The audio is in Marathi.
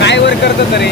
काय वर करतं तरी?